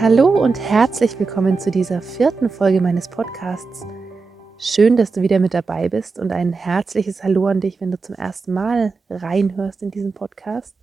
Hallo und herzlich willkommen zu dieser vierten Folge meines Podcasts. Schön, dass du wieder mit dabei bist und ein herzliches Hallo an dich, wenn du zum ersten Mal reinhörst in diesen Podcast.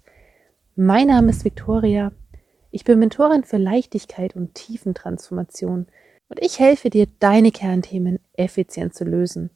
Mein Name ist Viktoria. Ich bin Mentorin für Leichtigkeit und Tiefentransformation und ich helfe dir, deine Kernthemen effizient zu lösen,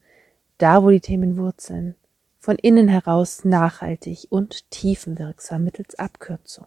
da wo die Themen wurzeln, von innen heraus nachhaltig und tiefenwirksam mittels Abkürzung.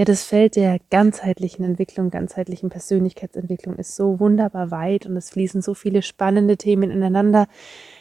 Ja, das Feld der ganzheitlichen Entwicklung, ganzheitlichen Persönlichkeitsentwicklung ist so wunderbar weit und es fließen so viele spannende Themen ineinander.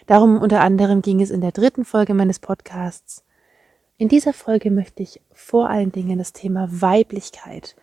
Darum unter anderem ging es in der dritten Folge meines Podcasts. In dieser Folge möchte ich vor allen Dingen das Thema Weiblichkeit,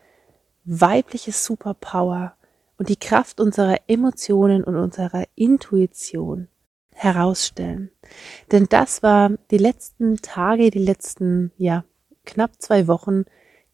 weibliche Superpower und die Kraft unserer Emotionen und unserer Intuition herausstellen. Denn das war die letzten Tage, die letzten, ja, knapp zwei Wochen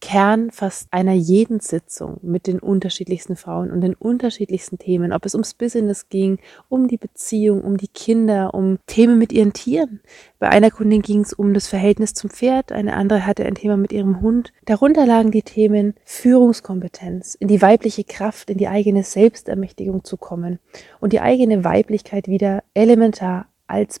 Kern fast einer jeden Sitzung mit den unterschiedlichsten Frauen und den unterschiedlichsten Themen, ob es ums Business ging, um die Beziehung, um die Kinder, um Themen mit ihren Tieren. Bei einer Kundin ging es um das Verhältnis zum Pferd, eine andere hatte ein Thema mit ihrem Hund. Darunter lagen die Themen Führungskompetenz, in die weibliche Kraft, in die eigene Selbstermächtigung zu kommen und die eigene Weiblichkeit wieder elementar als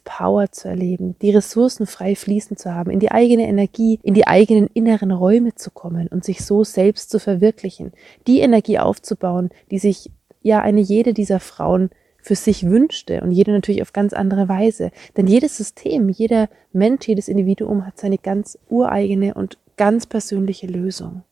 Power zu erleben, die Ressourcen frei fließen zu haben, in die eigene Energie, in die eigenen inneren Räume zu kommen und sich so selbst zu verwirklichen, die Energie aufzubauen, die sich ja eine jede dieser Frauen für sich wünschte und jede natürlich auf ganz andere Weise. Denn jedes System, jeder Mensch, jedes Individuum hat seine ganz ureigene und ganz persönliche Lösung.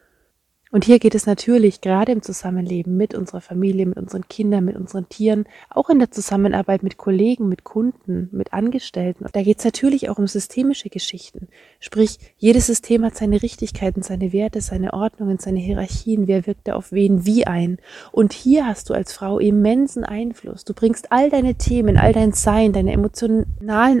Und hier geht es natürlich gerade im Zusammenleben mit unserer Familie, mit unseren Kindern, mit unseren Tieren, auch in der Zusammenarbeit mit Kollegen, mit Kunden, mit Angestellten. Da geht es natürlich auch um systemische Geschichten. Sprich, jedes System hat seine Richtigkeiten, seine Werte, seine Ordnungen, seine Hierarchien. Wer wirkt da auf wen wie ein? Und hier hast du als Frau immensen Einfluss. Du bringst all deine Themen, all dein Sein, deine emotionalen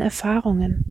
Erfahrungen,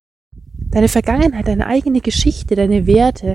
deine Vergangenheit, deine eigene Geschichte, deine Werte,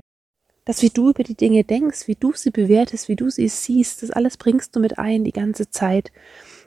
das, wie du über die Dinge denkst, wie du sie bewertest, wie du sie siehst, das alles bringst du mit ein die ganze Zeit.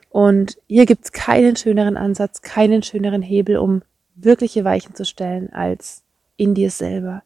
Und hier gibt's keinen schöneren Ansatz, keinen schöneren Hebel, um wirkliche Weichen zu stellen, als in dir selber,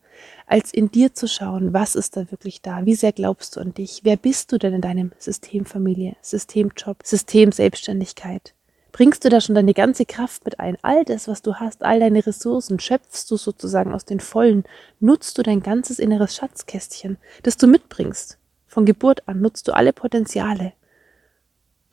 als in dir zu schauen, was ist da wirklich da, wie sehr glaubst du an dich, wer bist du denn in deinem Systemfamilie, Systemjob, Systemselbstständigkeit. Bringst du da schon deine ganze Kraft mit ein? All das, was du hast, all deine Ressourcen, schöpfst du sozusagen aus den Vollen? Nutzt du dein ganzes inneres Schatzkästchen, das du mitbringst? Von Geburt an nutzt du alle Potenziale?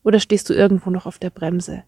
Oder stehst du irgendwo noch auf der Bremse?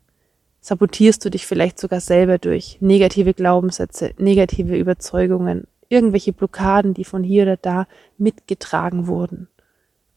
Sabotierst du dich vielleicht sogar selber durch negative Glaubenssätze, negative Überzeugungen, irgendwelche Blockaden, die von hier oder da mitgetragen wurden?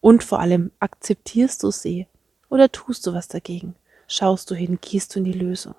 Und vor allem, akzeptierst du sie oder tust du was dagegen? Schaust du hin, gehst du in die Lösung.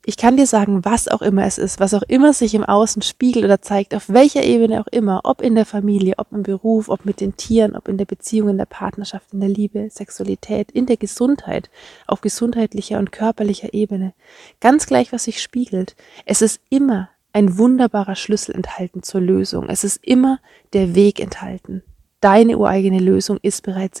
Ich kann dir sagen, was auch immer es ist, was auch immer sich im Außen spiegelt oder zeigt, auf welcher Ebene auch immer, ob in der Familie, ob im Beruf, ob mit den Tieren, ob in der Beziehung, in der Partnerschaft, in der Liebe, Sexualität, in der Gesundheit, auf gesundheitlicher und körperlicher Ebene. Ganz gleich, was sich spiegelt. Es ist immer ein wunderbarer Schlüssel enthalten zur Lösung. Es ist immer der Weg enthalten. Deine ureigene Lösung ist bereits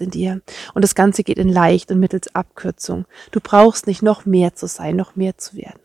in dir. Und das Ganze geht in leicht und mittels Abkürzung. Du brauchst nicht noch mehr zu sein, noch mehr zu werden.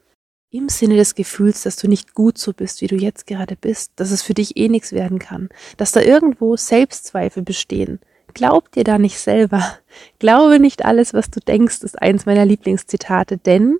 Im Sinne des Gefühls, dass du nicht gut so bist, wie du jetzt gerade bist, dass es für dich eh nichts werden kann, dass da irgendwo Selbstzweifel bestehen. Glaub dir da nicht selber. Glaube nicht alles, was du denkst, ist eins meiner Lieblingszitate, denn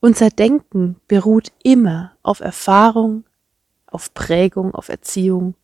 unser Denken beruht immer auf Erfahrung, auf Prägung, auf Erziehung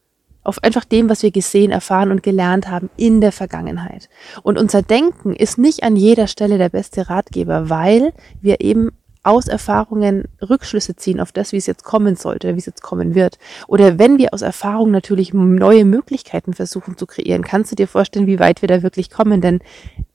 auf einfach dem, was wir gesehen, erfahren und gelernt haben in der Vergangenheit. Und unser Denken ist nicht an jeder Stelle der beste Ratgeber, weil wir eben aus Erfahrungen Rückschlüsse ziehen auf das, wie es jetzt kommen sollte, wie es jetzt kommen wird. Oder wenn wir aus Erfahrung natürlich neue Möglichkeiten versuchen zu kreieren, kannst du dir vorstellen, wie weit wir da wirklich kommen, denn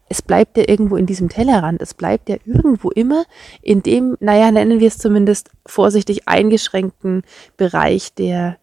es bleibt ja irgendwo in diesem Tellerrand, es bleibt ja irgendwo immer in dem, naja, nennen wir es zumindest vorsichtig eingeschränkten Bereich der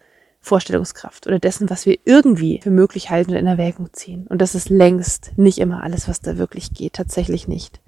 Vorstellungskraft oder dessen, was wir irgendwie für möglich halten und in Erwägung ziehen. Und das ist längst nicht immer alles, was da wirklich geht, tatsächlich nicht.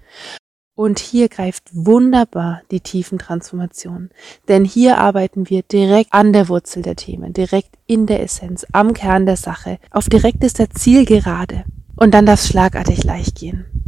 Und hier greift wunderbar die Tiefentransformation. Denn hier arbeiten wir direkt an der Wurzel der Themen, direkt in der Essenz, am Kern der Sache, auf direktester Zielgerade. Und dann darf es schlagartig leicht gehen.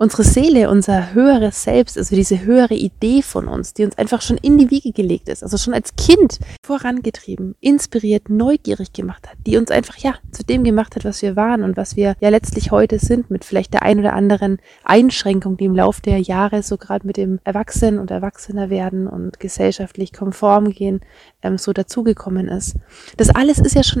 Unsere Seele, unser höheres Selbst, also diese höhere Idee von uns, die uns einfach schon in die Wiege gelegt ist, also schon als Kind vorangetrieben, inspiriert, neugierig gemacht hat, die uns einfach ja zu dem gemacht hat, was wir waren und was wir ja letztlich heute sind, mit vielleicht der ein oder anderen Einschränkung, die im Laufe der Jahre so gerade mit dem Erwachsenen und Erwachsener werden und gesellschaftlich konform gehen, ähm, so dazugekommen ist. Das alles ist ja schon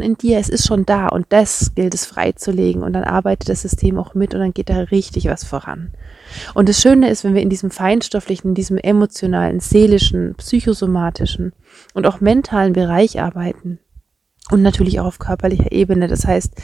in dir, es ist schon da und das gilt es freizulegen und dann arbeitet das System auch mit und dann geht da richtig was voran. Und das Schöne ist, wenn wir in diesem feinstofflichen, in diesem emotionalen, seelischen, psychosomatischen und auch mentalen Bereich arbeiten und natürlich auch auf körperlicher Ebene. Das heißt,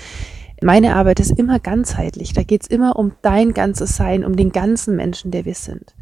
meine Arbeit ist immer ganzheitlich. Da geht es immer um dein ganzes Sein, um den ganzen Menschen, der wir sind.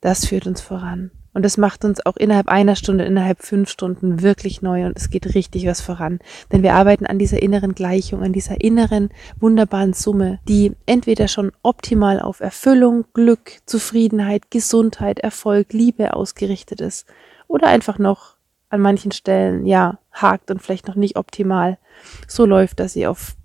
Das führt uns voran. Und das macht uns auch innerhalb einer Stunde, innerhalb fünf Stunden wirklich neu und es geht richtig was voran. Denn wir arbeiten an dieser inneren Gleichung, an dieser inneren wunderbaren Summe, die entweder schon optimal auf Erfüllung, Glück, Zufriedenheit, Gesundheit, Erfolg, Liebe ausgerichtet ist oder einfach noch an manchen Stellen, ja, hakt und vielleicht noch nicht optimal so läuft, dass sie auf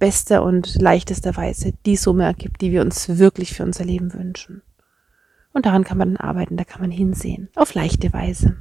bester und leichtester Weise die Summe ergibt, die wir uns wirklich für unser Leben wünschen. Und daran kann man arbeiten, da kann man hinsehen. Auf leichte Weise.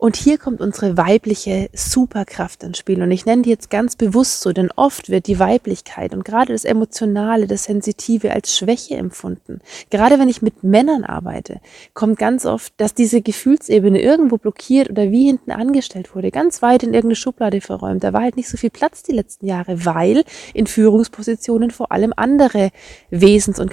Und hier kommt unsere weibliche Superkraft ins Spiel. Und ich nenne die jetzt ganz bewusst so, denn oft wird die Weiblichkeit und gerade das Emotionale, das Sensitive als Schwäche empfunden. Gerade wenn ich mit Männern arbeite, kommt ganz oft, dass diese Gefühlsebene irgendwo blockiert oder wie hinten angestellt wurde, ganz weit in irgendeine Schublade verräumt. Da war halt nicht so viel Platz die letzten Jahre, weil in Führungspositionen vor allem andere Wesens- und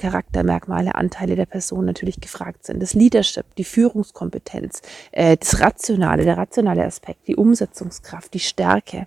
Charaktermerkmale, Anteile der Person natürlich gefragt sind. Das Leadership, die Führungskompetenz, äh, das Rationale, rationale, der rationale Aspekt, die Umsetzungskraft, die Stärke.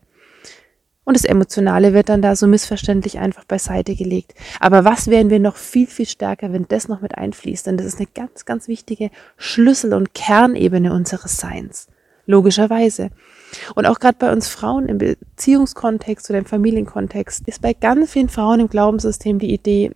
Und das Emotionale wird dann da so missverständlich einfach beiseite gelegt. Aber was wären wir noch viel, viel stärker, wenn das noch mit einfließt? Denn das ist eine ganz, ganz wichtige Schlüssel- und Kernebene unseres Seins. Logischerweise. Und auch gerade bei uns Frauen im Beziehungskontext oder im Familienkontext ist bei ganz vielen Frauen im Glaubenssystem die Idee,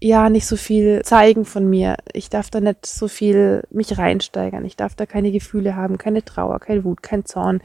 ja nicht so viel zeigen von mir. Ich darf da nicht so viel mich reinsteigern. Ich darf da keine Gefühle haben, keine Trauer, kein Wut, kein Zorn.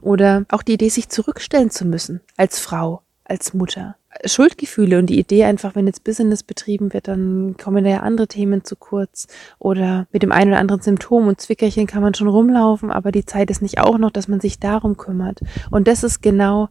Oder auch die Idee, sich zurückstellen zu müssen als Frau, als Mutter. Schuldgefühle und die Idee einfach, wenn jetzt Business betrieben wird, dann kommen da ja andere Themen zu kurz. Oder mit dem einen oder anderen Symptom und Zwickerchen kann man schon rumlaufen, aber die Zeit ist nicht auch noch, dass man sich darum kümmert. Und das ist genau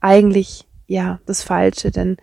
eigentlich ja das Falsche, denn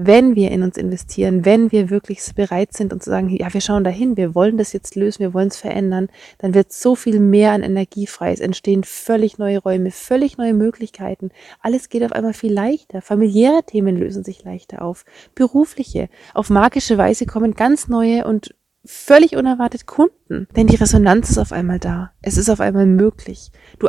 wenn wir in uns investieren, wenn wir wirklich bereit sind und zu sagen, ja, wir schauen dahin, wir wollen das jetzt lösen, wir wollen es verändern, dann wird so viel mehr an Energie frei. Es entstehen völlig neue Räume, völlig neue Möglichkeiten. Alles geht auf einmal viel leichter. Familiäre Themen lösen sich leichter auf. Berufliche. Auf magische Weise kommen ganz neue und völlig unerwartet Kunden. Denn die Resonanz ist auf einmal da. Es ist auf einmal möglich. Du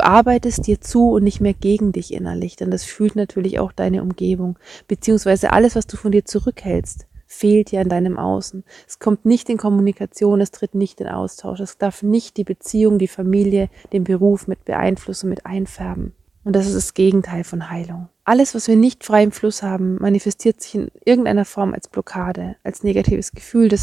arbeitest dir zu und nicht mehr gegen dich innerlich, denn das fühlt natürlich auch deine Umgebung. Beziehungsweise alles, was du von dir zurückhältst, fehlt ja in deinem Außen. Es kommt nicht in Kommunikation, es tritt nicht in Austausch. Es darf nicht die Beziehung, die Familie, den Beruf mit beeinflussen, mit einfärben. Und das ist das Gegenteil von Heilung. Alles, was wir nicht frei im Fluss haben, manifestiert sich in irgendeiner Form als Blockade, als negatives Gefühl, das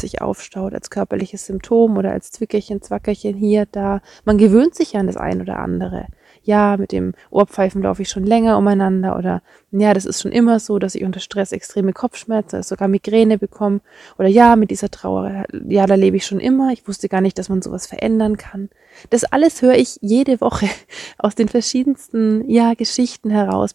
sich aufstaut, als körperliches Symptom oder als Zwickerchen, Zwackerchen hier, da. Man gewöhnt sich ja an das ein oder andere ja, mit dem Ohrpfeifen laufe ich schon länger umeinander oder ja, das ist schon immer so, dass ich unter Stress extreme Kopfschmerzen, sogar Migräne bekomme oder ja, mit dieser Trauer, ja, da lebe ich schon immer. Ich wusste gar nicht, dass man sowas verändern kann. Das alles höre ich jede Woche aus den verschiedensten, ja, Geschichten heraus,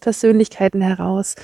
Persönlichkeiten heraus.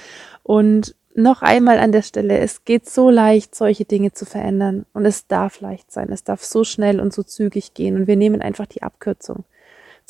Und noch einmal an der Stelle, es geht so leicht, solche Dinge zu verändern. Und es darf leicht sein, es darf so schnell und so zügig gehen. Und wir nehmen einfach die Abkürzung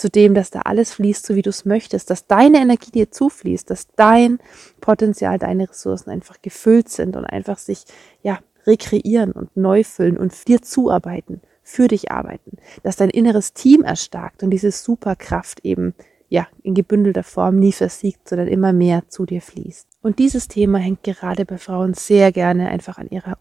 zu dem, dass da alles fließt, so wie du es möchtest, dass deine Energie dir zufließt, dass dein Potenzial, deine Ressourcen einfach gefüllt sind und einfach sich, ja, rekreieren und neu füllen und dir zuarbeiten, für dich arbeiten, dass dein inneres Team erstarkt und diese Superkraft eben ja, in gebündelter Form nie versiegt, sondern immer mehr zu dir fließt. Und dieses Thema hängt gerade bei Frauen sehr gerne einfach an ihrer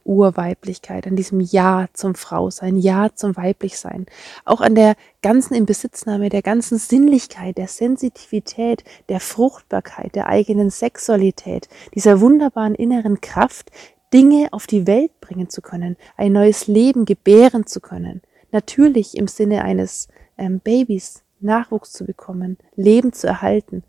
Urweiblichkeit, an diesem Ja zum Frausein, Ja zum Weiblichsein, auch an der ganzen Inbesitznahme, der ganzen Sinnlichkeit, der Sensitivität, der Fruchtbarkeit, der eigenen Sexualität, dieser wunderbaren inneren Kraft, Dinge auf die Welt bringen zu können, ein neues Leben gebären zu können. Natürlich im Sinne eines ähm, Babys, Nachwuchs zu bekommen, Leben zu erhalten,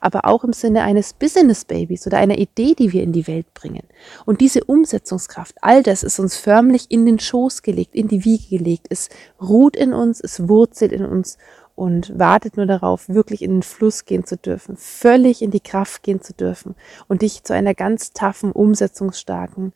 aber auch im Sinne eines Business Babys oder einer Idee, die wir in die Welt bringen. Und diese Umsetzungskraft, all das ist uns förmlich in den Schoß gelegt, in die Wiege gelegt. Es ruht in uns, es wurzelt in uns und wartet nur darauf, wirklich in den Fluss gehen zu dürfen, völlig in die Kraft gehen zu dürfen und dich zu einer ganz taffen, umsetzungsstarken,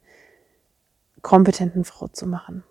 kompetenten Frau zu machen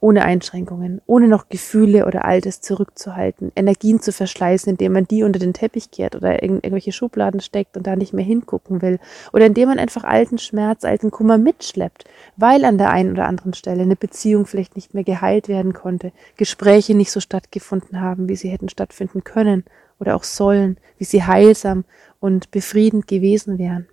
ohne Einschränkungen, ohne noch Gefühle oder Altes zurückzuhalten, Energien zu verschleißen, indem man die unter den Teppich kehrt oder in irgendwelche Schubladen steckt und da nicht mehr hingucken will, oder indem man einfach alten Schmerz, alten Kummer mitschleppt, weil an der einen oder anderen Stelle eine Beziehung vielleicht nicht mehr geheilt werden konnte, Gespräche nicht so stattgefunden haben, wie sie hätten stattfinden können oder auch sollen, wie sie heilsam und befriedend gewesen wären.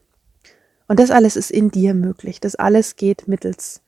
Und das alles ist in dir möglich. Das alles geht mittels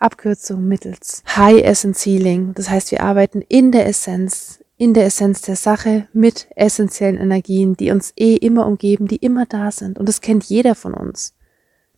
Abkürzung mittels High Essence Healing. Das heißt, wir arbeiten in der Essenz, in der Essenz der Sache mit essentiellen Energien, die uns eh immer umgeben, die immer da sind. Und das kennt jeder von uns.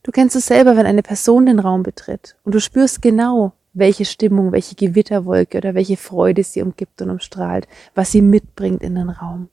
Du kennst es selber, wenn eine Person den Raum betritt und du spürst genau, welche Stimmung, welche Gewitterwolke oder welche Freude sie umgibt und umstrahlt, was sie mitbringt in den Raum.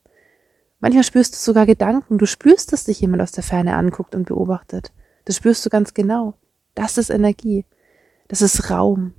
Manchmal spürst du sogar Gedanken, du spürst, dass dich jemand aus der Ferne anguckt und beobachtet. Das spürst du ganz genau. Das ist Energie. Das ist Raum.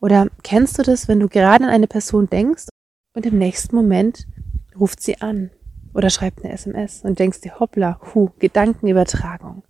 Oder kennst du das, wenn du gerade an eine Person denkst und im nächsten Moment ruft sie an oder schreibt eine SMS und denkst dir, hoppla, hu, Gedankenübertragung.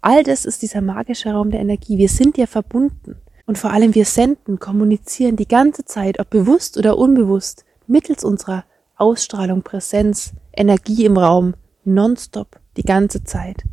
All das ist dieser magische Raum der Energie. Wir sind ja verbunden. Und vor allem wir senden, kommunizieren die ganze Zeit, ob bewusst oder unbewusst, mittels unserer Ausstrahlung, Präsenz, Energie im Raum, nonstop, die ganze Zeit.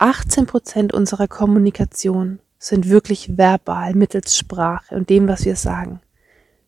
18 Prozent unserer Kommunikation sind wirklich verbal mittels Sprache und dem, was wir sagen.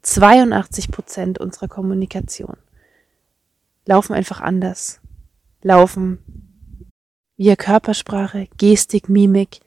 82 Prozent unserer Kommunikation laufen einfach anders, laufen via Körpersprache, Gestik, Mimik,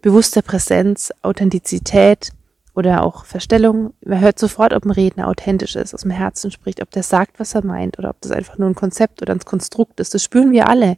bewusster Präsenz, Authentizität oder auch Verstellung. Man hört sofort, ob ein Redner authentisch ist, aus dem Herzen spricht, ob der sagt, was er meint oder ob das einfach nur ein Konzept oder ein Konstrukt ist. Das spüren wir alle.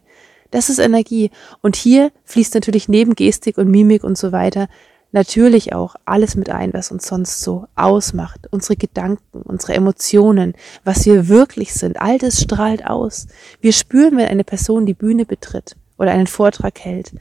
Das ist Energie. Und hier fließt natürlich neben Gestik und Mimik und so weiter natürlich auch alles mit ein, was uns sonst so ausmacht. Unsere Gedanken, unsere Emotionen, was wir wirklich sind. All das strahlt aus. Wir spüren, wenn eine Person die Bühne betritt oder einen Vortrag hält.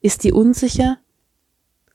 Ist die unsicher?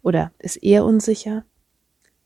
Oder ist er unsicher?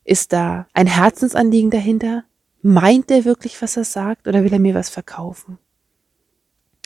Ist da ein Herzensanliegen dahinter? Meint er wirklich, was er sagt, oder will er mir was verkaufen?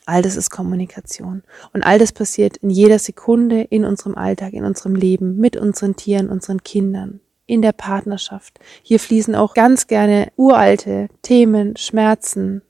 All das ist Kommunikation. Und all das passiert in jeder Sekunde in unserem Alltag, in unserem Leben, mit unseren Tieren, unseren Kindern, in der Partnerschaft. Hier fließen auch ganz gerne uralte Themen, Schmerzen,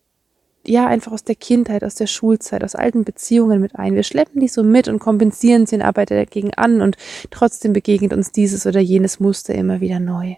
ja, einfach aus der Kindheit, aus der Schulzeit, aus alten Beziehungen mit ein. Wir schleppen die so mit und kompensieren sie und arbeiten dagegen an und trotzdem begegnet uns dieses oder jenes Muster immer wieder neu.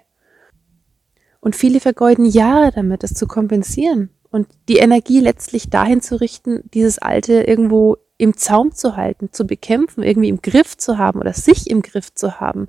Und viele vergeuden Jahre damit, das zu kompensieren und die Energie letztlich dahin zu richten, dieses Alte irgendwo im Zaum zu halten, zu bekämpfen, irgendwie im Griff zu haben oder sich im Griff zu haben.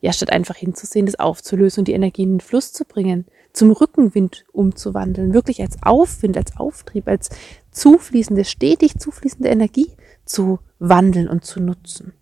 Ja, statt einfach hinzusehen, das aufzulösen und die Energie in den Fluss zu bringen, zum Rückenwind umzuwandeln, wirklich als Aufwind, als Auftrieb, als zufließende, stetig zufließende Energie zu wandeln und zu nutzen.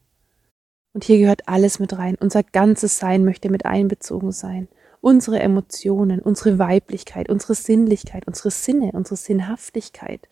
Und hier gehört alles mit rein. Unser ganzes Sein möchte mit einbezogen sein unsere Emotionen, unsere Weiblichkeit, unsere Sinnlichkeit, unsere Sinne, unsere Sinnhaftigkeit,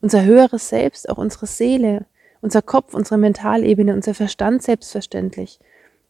unser höheres Selbst, auch unsere Seele, unser Kopf, unsere Mentalebene, unser Verstand selbstverständlich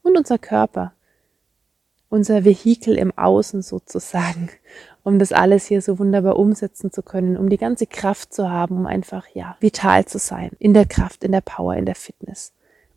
und unser Körper, unser Vehikel im Außen sozusagen, um das alles hier so wunderbar umsetzen zu können, um die ganze Kraft zu haben, um einfach, ja, vital zu sein, in der Kraft, in der Power, in der Fitness,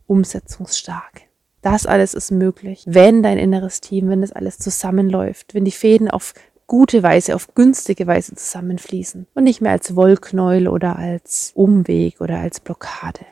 umsetzungsstark. Das alles ist möglich, wenn dein inneres Team, wenn das alles zusammenläuft, wenn die Fäden auf gute Weise, auf günstige Weise zusammenfließen und nicht mehr als Wollknäuel oder als Umweg oder als Blockade.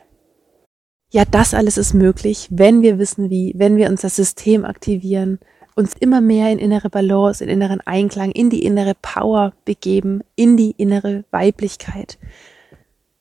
Ja, das alles ist möglich, wenn wir wissen wie, wenn wir unser System aktivieren, uns immer mehr in innere Balance, in inneren Einklang, in die innere Power begeben, in die innere Weiblichkeit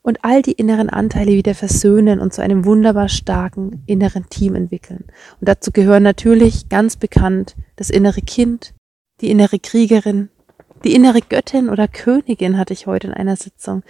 und all die inneren Anteile wieder versöhnen und zu einem wunderbar starken inneren Team entwickeln. Und dazu gehören natürlich ganz bekannt das innere Kind, die innere Kriegerin, die innere Göttin oder Königin hatte ich heute in einer Sitzung.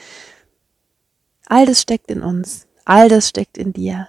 All das steckt in uns, all das steckt in dir.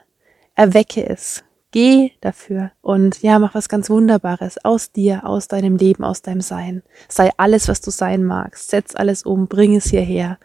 Erwecke es, Geh dafür und ja, mach was ganz Wunderbares aus dir, aus deinem Leben, aus deinem Sein. Sei alles, was du sein magst. Setz alles um, bring es hierher.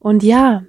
Und ja,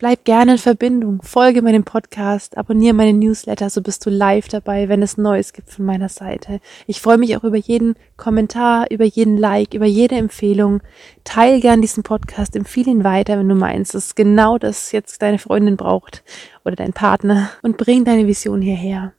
Bleib gerne in Verbindung, folge meinem Podcast, abonniere meine Newsletter, so bist du live dabei, wenn es Neues gibt von meiner Seite. Ich freue mich auch über jeden Kommentar, über jeden Like, über jede Empfehlung. Teil gern diesen Podcast, empfehle ihn weiter, wenn du meinst, dass genau das jetzt deine Freundin braucht oder dein Partner und bring deine Vision hierher.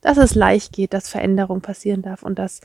Dass es leicht geht, dass Veränderung passieren darf und dass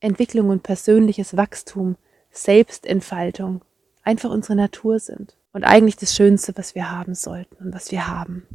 Entwicklung und persönliches Wachstum, Selbstentfaltung einfach unsere Natur sind und eigentlich das Schönste, was wir haben sollten und was wir haben.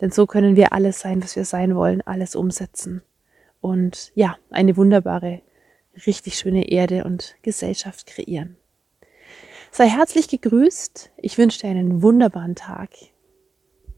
Denn so können wir alles sein, was wir sein wollen, alles umsetzen. Und ja, eine wunderbare, richtig schöne Erde und Gesellschaft kreieren. Sei herzlich gegrüßt. Ich wünsche dir einen wunderbaren Tag.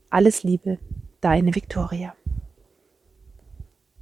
Alles Liebe, deine Viktoria.